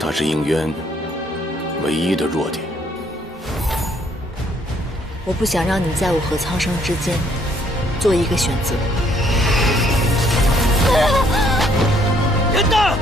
他是应渊唯一的弱点。我不想让你在我和苍生之间做一个选择。人呢？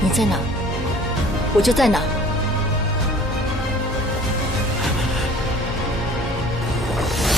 你在哪，我就在哪。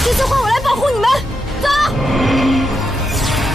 这次换我来保护你们，走。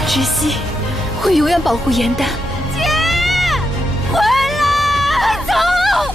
知悉，会永远保护严丹。姐，回来，走。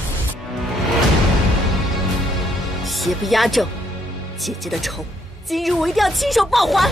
邪不压正，姐姐的仇，今日我一定要亲手报还。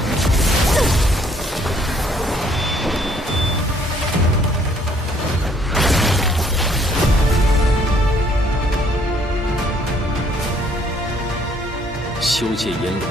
修建炎龙，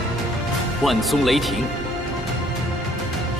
万宗雷霆，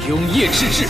永夜之志，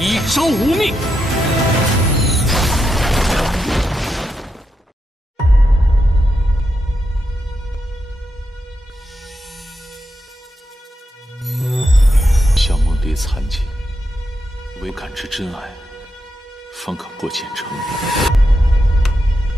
一生无命。小梦蝶残疾，唯感知真爱，方可破茧成蝶。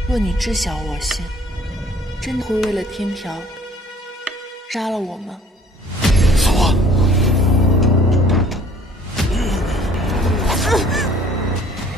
若你知晓我心，真的会为了天条杀了我吗？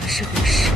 是何事？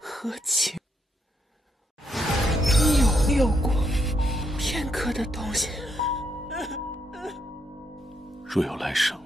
何何情？你有没有过片刻的东西？若有来生，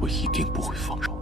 我一定不会放手。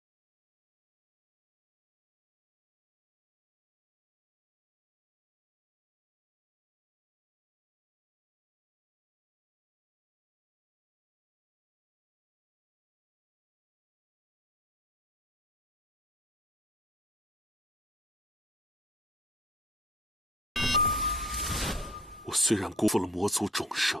我虽然辜负了魔族众生，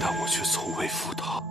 但我却从未负他。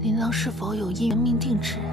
琳琅是否有姻缘命定之人？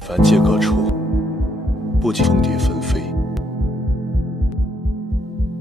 凡界各处，不仅重叠纷飞，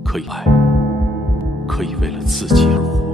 可以爱，可以为了自己而活。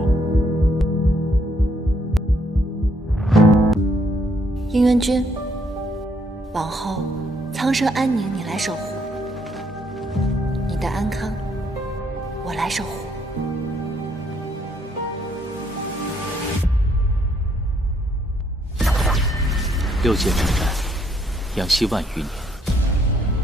应元君，往后苍生安宁，你来守护；你的安康，我来守护。六界之战，养息万余年，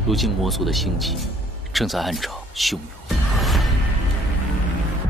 如今魔族的兴起正在暗潮汹涌。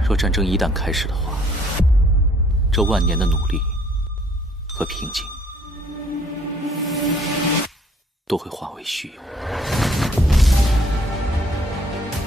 若战争一旦开始的话，这万年的努力和平静都会化为虚有。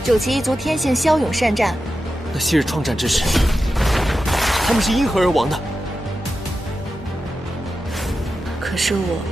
九岐一族天性骁勇善战，那昔日创战之时，他们是因何而亡的？可是我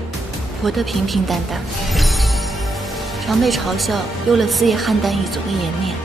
活得平平淡淡，常被嘲笑丢了四叶汉丹一族的颜面。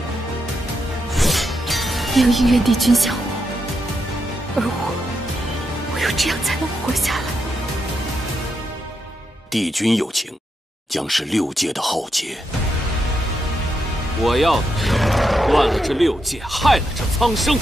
也有应元帝君想我，而我，唯有这样才能活下来。帝君有情，将是六界的浩劫。我要的是乱了这六界，害了这苍生。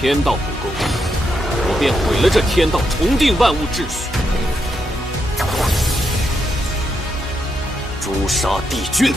天道不公，我便毁了这天道，重定万物秩序。诛杀帝君！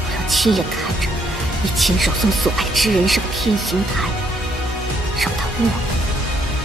我要亲眼看着你亲手送所爱之人上天刑台，让他恶、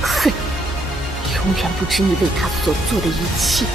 恨，永远不知你为他所做的一切。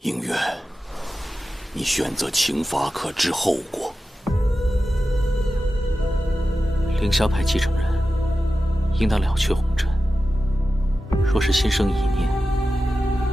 应月，你选择情罚可知后果。凌霄派继承人应当了却红尘。若是心生一念，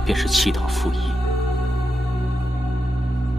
便是弃道负义。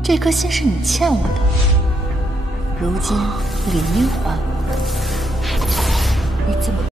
这颗心是你欠我的，如今理应还我。你怎么？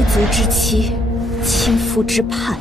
贼族之妻，亲夫之叛，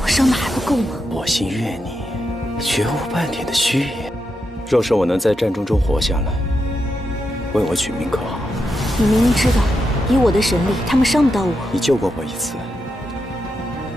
我伤的还不够吗？我心悦你，绝无半点的虚言。若是我能在战争中活下来，为我取名可好？你明明知道，以我的神力，他们伤不到我。你救过我一次，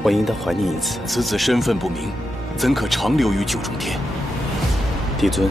我应当还你一次。此子身份不明，怎可长留于九重天？帝尊，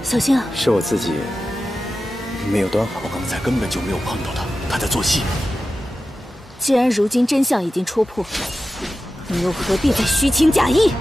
小心啊！是我自己没有端好。我刚才根本就没有碰到他，他在做戏。既然如今真相已经戳破，你又何必再虚情假意？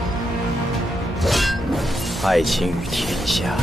爱情与天下，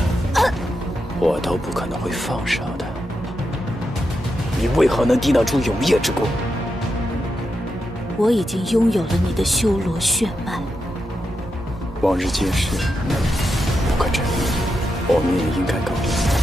我都不可能会放手的。你为何能抵挡住永夜之光？我已经拥有了你的修罗血脉。往日皆是，不可争。我们也应该告别。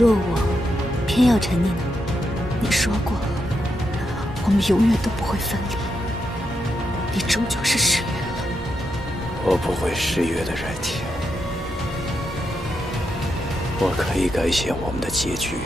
若我偏要沉溺呢？你说过，我们永远都不会分离。你终究是誓约了。我不会誓约的，冉天。我可以改写我们的结局。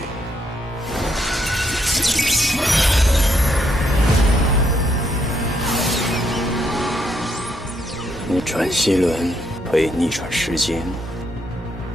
你转西轮，可以逆转时间，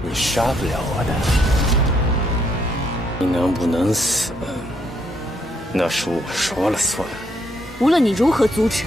你杀不了我的。你能不能死，那是我说了算。无论你如何阻止，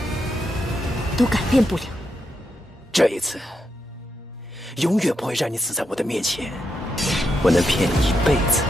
都改变不了。这一次，永远不会让你死在我的面前。我能骗你一辈子。